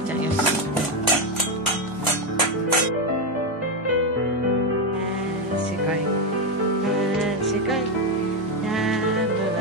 ムちゃんよしすごいすごいナムは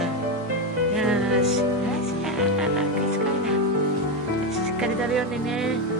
よしよしあ賢いなしっかり食べよう。ねね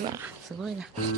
うわすごいな。暴れる。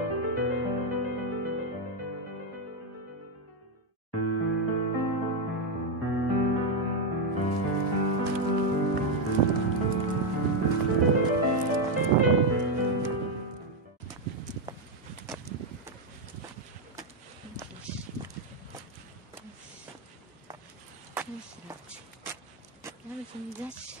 ラムちゃんよし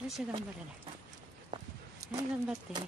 よし頑張れねはい頑張ってね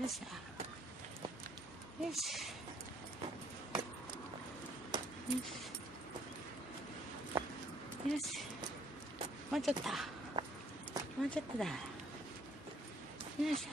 よしよしよしよしもうちょっともうちょっとだよいし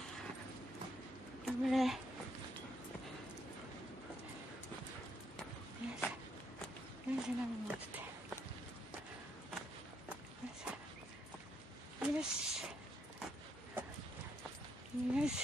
ょ頑張れよし斜め持っててよし。よし。よし。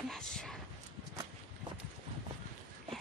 よし。よ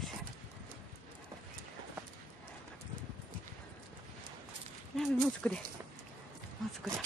し。ラーメンもうすぐでもうすぐだ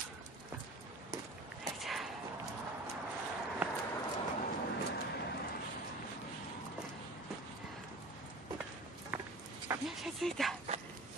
着いた。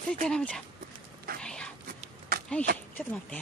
着いたラムちゃん。はい。はいちょっと待って。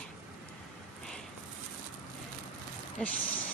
よし。